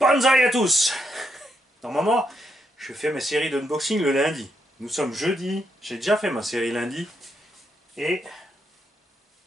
Banzai à tous Normalement, je fais mes séries d'unboxing le lundi. Nous sommes jeudi, j'ai déjà fait ma série lundi. Et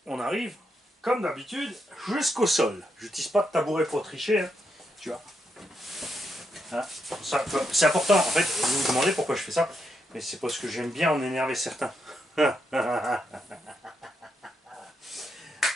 on arrive, comme d'habitude, jusqu'au sol. Je n'utilise pas de tabouret pour tricher, hein. tu vois. Hein, c'est important, en fait, vous vous demandez pourquoi je fais ça. Mais c'est parce que j'aime bien en énerver certains. on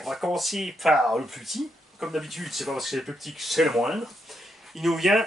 va commencer par le plus petit. Comme d'habitude, c'est pas parce que c'est le plus petit que c'est le moindre. Il nous vient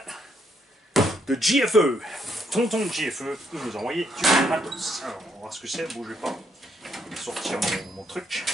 de GFE. Tonton GFE, nous a envoyé du matos. Alors, on va voir ce que c'est, bougez pas. Je vais sortir mon truc.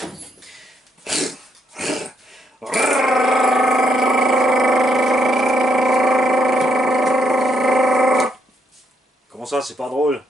Comment ça, c'est pas drôle?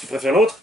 Tu préfères l'autre?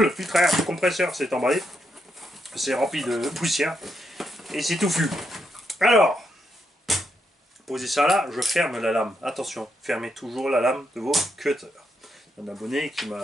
Le filtre à air du compresseur s'est emballé. C'est rempli de poussière. Et c'est touffu. Alors, posez ça là, je ferme la lame. Attention, fermez toujours la lame de vos cutters. Un abonné qui m'a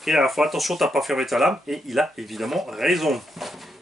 écrit à la fois, attention, t'as pas fermé ta lame. Et il a évidemment raison.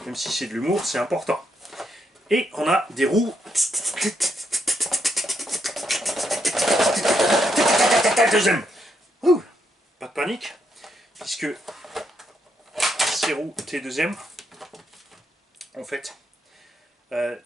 Même si c'est de l'humour, c'est important. Et on a des roues. Deuxième. Pas de panique, puisque ces T2M, en fait, euh,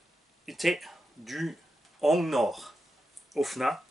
étaient du Hong Nord, OFNA,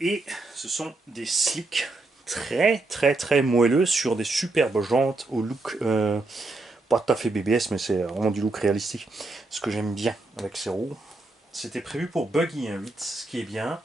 et ce sont des slicks très très très moelleux sur des superbes jantes au look euh, pas tout à fait BBS mais c'est vraiment du look réalistique. Ce que j'aime bien avec ces roues c'était prévu pour buggy un 8 ce qui est bien.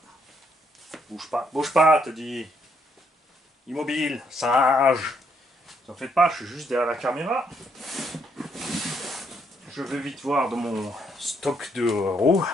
Bouge pas bouge pas te dis. Immobile sage en faites pas je suis juste derrière la caméra je vais vite voir dans mon stock de roues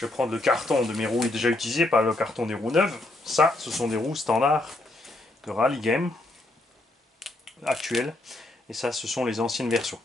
je vais prendre le carton de mes roues déjà utilisées, pas le carton des roues neuves. Ça, ce sont des roues standards de Rally Game actuelles. Et ça, ce sont les anciennes versions.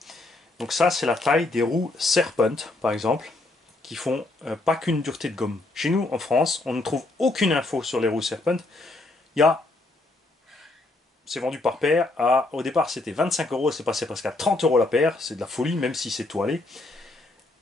Donc ça, c'est la taille des roues Serpent, par exemple, qui font euh, pas qu'une dureté de gomme. Chez nous, en France, on ne trouve aucune info sur les roues Serpent. Il y a... C'est vendu par paire. À, au départ, c'était 25 euros. C'est passé presque à 30 euros la paire. C'est de la folie, même si c'est toilé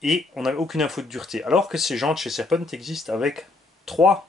et on n'avait aucune info de dureté. Alors que ces jantes chez Serpent existent avec trois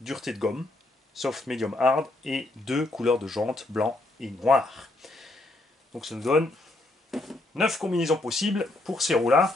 duretés de gomme, soft, medium, hard, et deux couleurs de jantes, blanc et noir. Donc ça nous donne 9 combinaisons possibles pour ces roues-là.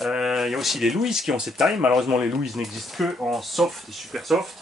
Euh, il y a aussi les Louis qui ont cette taille. Malheureusement, les Louis n'existent que en soft et super soft.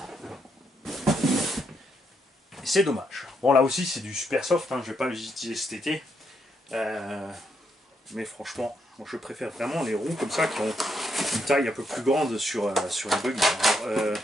C'est dommage. Bon, là aussi, c'est du super soft. Hein. Je vais pas les utiliser cet été. Euh, mais franchement, moi, je préfère vraiment les roues comme ça qui ont une taille un peu plus grande sur, euh, sur les buggy. Euh,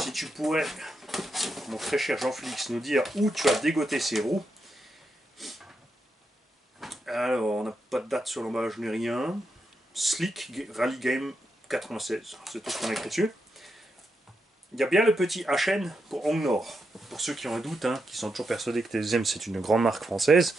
si tu pourrais, mon très cher Jean-Félix, nous dire où tu as dégoté ces roues. Alors, on n'a pas de date sur l'emballage ni rien. Slick Rally Game 96, c'est tout ce qu'on a écrit dessus. Il y a bien le petit HN pour Hong Nord. Pour ceux qui ont un doute, hein, qui sont toujours persuadés que TZM c'est une grande marque française,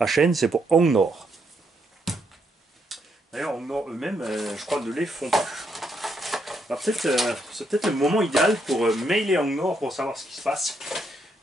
HN c'est pour Hong Nord. D'ailleurs, eux-mêmes, euh, je crois, ne les font pas. peut-être, euh, c'est peut-être le moment idéal pour euh, mailer en Nord pour savoir ce qui se passe.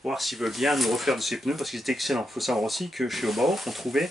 Voir s'ils veulent bien nous refaire de ces pneus parce qu'ils étaient excellents. Il faut savoir aussi que chez Obao, on trouvait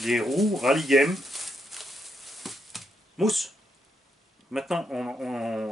des roues Rally Game mousse. Maintenant,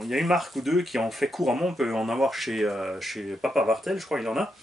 il y a une marque ou deux qui en fait couramment. On peut en avoir chez, chez Papa Vartel, je crois qu'il en a.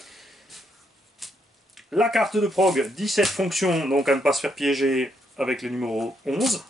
La carte de prog, 17 fonctions, donc à ne pas se faire piéger avec le numéro 11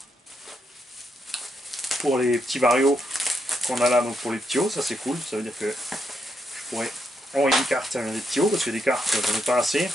pour les petits varios qu'on a là donc pour les petits hauts, ça c'est cool, ça veut dire que je pourrais envoyer une carte à des petits hauts parce que des cartes j'en ai pas assez.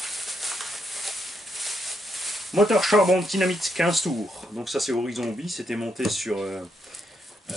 Moteur charbon dynamite 15 tours, donc ça c'est Horizon B, c'était monté sur euh,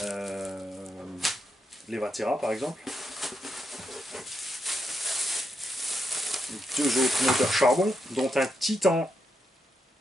euh, les Vatera par exemple. Deux autres moteurs charbon, dont un Titan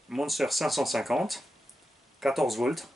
Monster 550, 14 volts,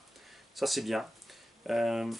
ça c'est bien. Euh,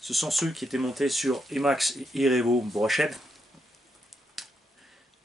ce sont ceux qui étaient montés sur Emax et Erevo brochette.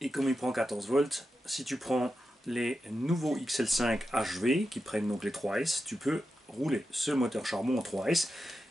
Et comme il prend 14 volts, si tu prends les nouveaux XL5 HV qui prennent donc les 3S, tu peux rouler ce moteur charbon en 3S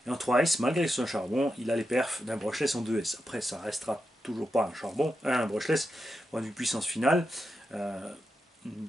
Et en 3S, malgré son charbon, il a les perfs d'un brushless en 2S. Après, ça restera toujours pas un charbon, un brushless, point de puissance finale. Euh,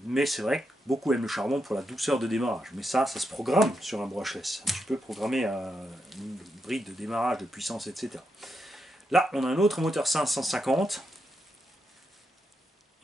mais c'est vrai que beaucoup aiment le charbon pour la douceur de démarrage. Mais ça, ça se programme sur un brushless. Tu peux programmer une bride de démarrage, de puissance, etc. Là, on a un autre moteur 550.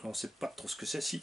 On ne sait pas trop ce que c'est. Si.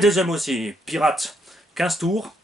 Deuxième aussi. Pirate. 15 tours.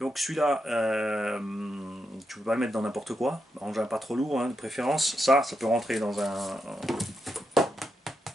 Donc celui-là, euh, tu peux pas le mettre dans n'importe quoi, engin pas trop lourd hein, de préférence. Ça, ça peut rentrer dans un,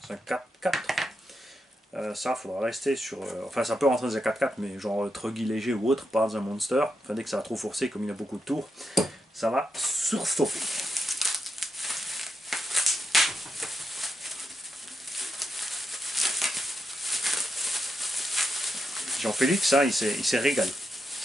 un 4x4. Euh, ça, faudra rester sur... Euh, enfin, ça peut rentrer dans un 4x4, mais genre truggy léger ou autre, pas dans un monster. Enfin, dès que ça va trop forcer, comme il a beaucoup de tours, ça va surstopper. Jean-Félix, ça, il s'est régalé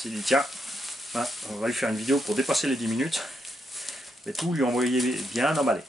s'est dit tiens, hein, on va lui faire une vidéo pour dépasser les 10 minutes. Mais tout lui envoyer bien emballé.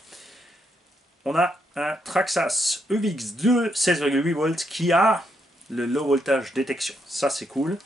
On a un Traxas EVX2 16,8 volts qui a le low voltage détection. Ça c'est cool.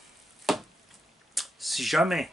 Si jamais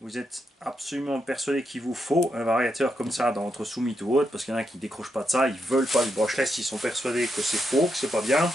vous êtes absolument persuadé qu'il vous faut un variateur comme ça dans votre Summit ou autre, parce qu'il y en a qui décrochent pas de ça, ils veulent pas du brushless, ils sont persuadés que c'est faux, que c'est pas bien,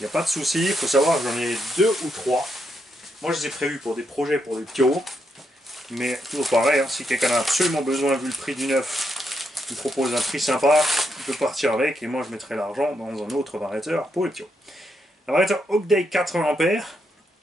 il n'y a pas de souci, il faut savoir que j'en ai deux ou trois moi, je les ai prévus pour des projets, pour des petits Mais toujours pareil, hein, si quelqu'un a absolument besoin, vu le prix du neuf, il propose un prix sympa, il peut partir avec. Et moi, je mettrai l'argent dans un autre variateur pour les petits Un variateur Ogday 80 A,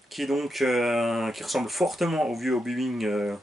qui, est donc, euh, qui ressemble fortement au vieux Obi-Wing euh,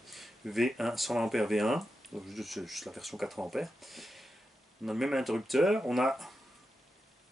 V1, 120 A V1. Juste, la version 80 A. On a le même interrupteur. On a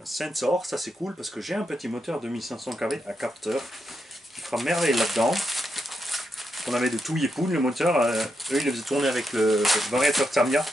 sensor, ça c'est cool parce que j'ai un petit moteur 2500 kV à capteur qui fera merveille là-dedans. On avait de touille et poudre, le moteur. Euh, eux, ils le faisaient tourner avec le, variateur Tamiya.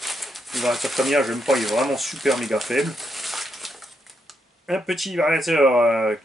Le variateur Tamiya, j'aime pas, il est vraiment super méga faible. Un petit variateur euh,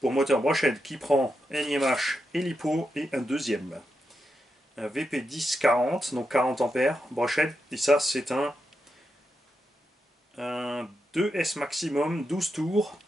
pour moteur brochette qui prend un IMH et LiPo et un deuxième. Un VP1040, donc 40 ampères, brochette. Et ça, c'est un, un 2S maximum, 12 tours,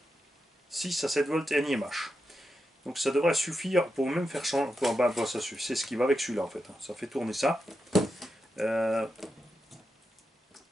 6 à 7 volts NIMH. Donc ça devrait suffire pour même faire changer. Ça c'est ce qui va avec celui-là en fait. Hein. Ça fait tourner ça. Euh...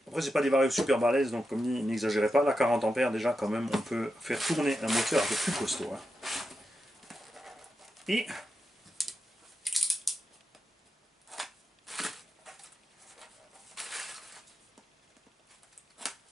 Après c'est pas des variables super balèzes, donc comme dit, n'exagérez pas. La 40 ampères déjà quand même on peut faire tourner un moteur un peu plus costaud. Hein. Et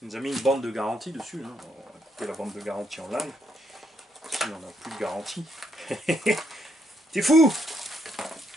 il nous a mis une bande de garantie dessus. Hein. On va la bande de garantie en live. Si on n'a plus de garantie. T'es fou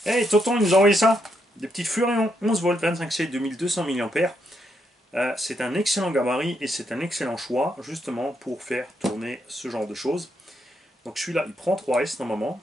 Hey, tonton, il nous a envoyé ça. Des petites Furion 11 volts 25C 2200 mAh. C'est un excellent gabarit et c'est un excellent choix justement pour faire tourner ce genre de choses. Donc celui-là, il prend 3S normalement.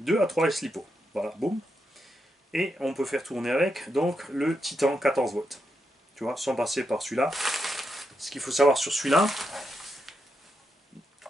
2 à 3S lipo. Voilà, boum. Et on peut faire tourner avec donc le Titan 14 volts. Tu vois, sans passer par celui-là. Ce qu'il faut savoir sur celui-là,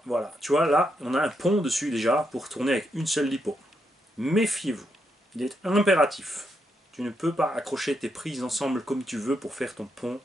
voilà, tu vois, là, on a un pont dessus déjà pour tourner avec une seule lipo. Méfiez-vous, il est impératif. Tu ne peux pas accrocher tes prises ensemble comme tu veux pour faire ton pont.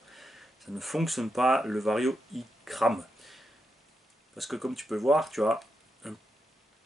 Ça ne fonctionne pas, le Vario y crame. Parce que comme tu peux voir, tu as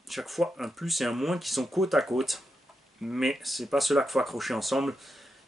chaque fois un plus et un moins qui sont côte à côte. Mais c'est pas cela qu'il faut accrocher ensemble.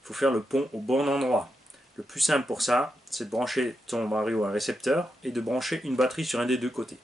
Il faut faire le pont au bon endroit. Le plus simple pour ça, c'est de brancher ton Vario à un récepteur et de brancher une batterie sur un des deux côtés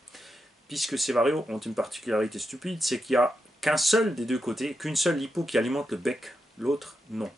puisque ces varios ont une particularité stupide, c'est qu'il n'y a qu'un seul des deux côtés, qu'une seule lipo qui alimente le bec, l'autre non.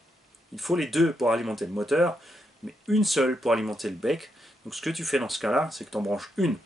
Il faut les deux pour alimenter le moteur, mais une seule pour alimenter le bec. Donc ce que tu fais dans ce cas-là, c'est que tu en branches une.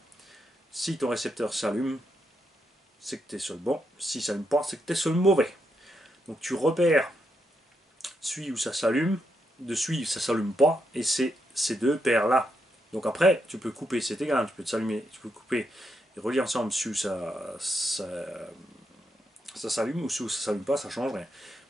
Si ton récepteur s'allume, c'est que tu es sur le bon. Si ça ne s'allume pas, c'est que tu es sur le mauvais. Donc tu repères celui où ça s'allume, de où ça s'allume pas, et c'est ces deux paires-là. Donc après, tu peux couper, c'est égal, tu peux s'allumer, tu peux couper relier ensemble si ça, ça, ça s'allume ou si ça s'allume pas, ça change rien.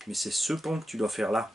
Mais c'est ce pont que tu dois faire là.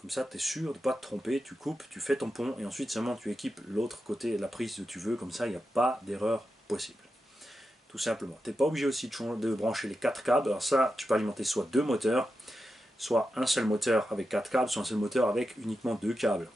Comme ça, tu es sûr de ne pas te tromper, tu coupes, tu fais ton pont, et ensuite seulement tu équipes l'autre côté, la prise que tu veux, comme ça il n'y a pas d'erreur possible. Tout simplement. Tu n'es pas obligé aussi de, de, brancher les quatre câbles, alors ça, tu peux alimenter soit deux moteurs, soit un seul moteur avec quatre câbles, soit un seul moteur avec uniquement deux câbles.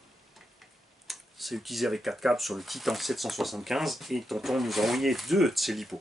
C'est utilisé avec 4 câbles sur le Titan 775 et Tonton nous a envoyé deux de ces lipos.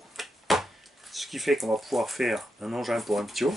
Ce qui fait qu'on va pouvoir faire un engin pour un haut.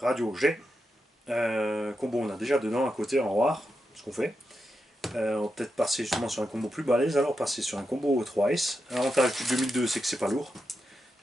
Radio G. Euh, combo, on a déjà dedans à côté en noir, ce qu'on fait. Euh, on va peut-être passer justement sur un combo plus balèze, alors passer sur un combo 3S. L'avantage du 2002, c'est que c'est pas lourd.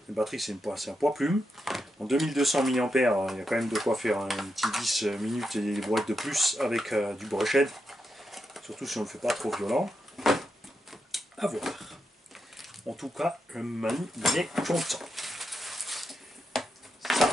La batterie, c'est un poids plume. En 2200 mAh, il y a quand même de quoi faire un petit 10 minutes et des brouettes de plus avec euh, du brushed. Surtout si on ne le fait pas trop violent. À voir. En tout cas, le manu est content.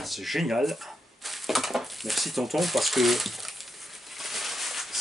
C'est génial. Merci tonton, parce que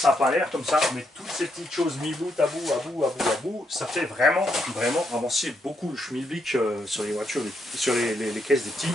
ça pas l'air comme ça, mais toutes ces petites choses mis bout à bout, à bout, à bout, à bout, ça fait vraiment, vraiment avancer beaucoup le schmilblick euh, sur les voitures, sur les, caisses des petits.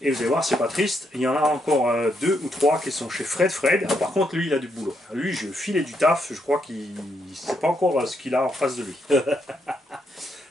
Et vous allez voir, c'est pas triste. Il y en a encore euh, deux ou trois qui sont chez Fred Fred. Ah, par contre, lui, il a du boulot. Lui, je filais du taf. Je crois qu'il ne sait pas encore euh, ce qu'il a en face de lui.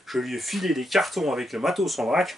je lui ai filé des cartons avec le matos en vrac.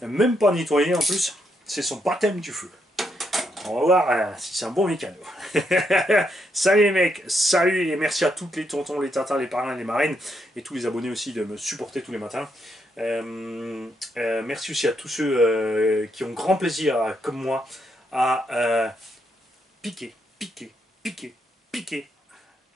Même pas nettoyé en plus. C'est son baptême du feu. On va voir euh, si c'est un bon mécano. salut les mecs, salut et merci à toutes les tontons, les tatins, les parrains, les marraines et tous les abonnés aussi de me supporter tous les matins. Euh, euh, merci aussi à tous ceux qui ont grand plaisir, comme moi, à piquer, piquer, piquer, piquer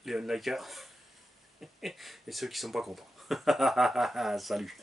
les unlikers et ceux qui sont pas contents. salut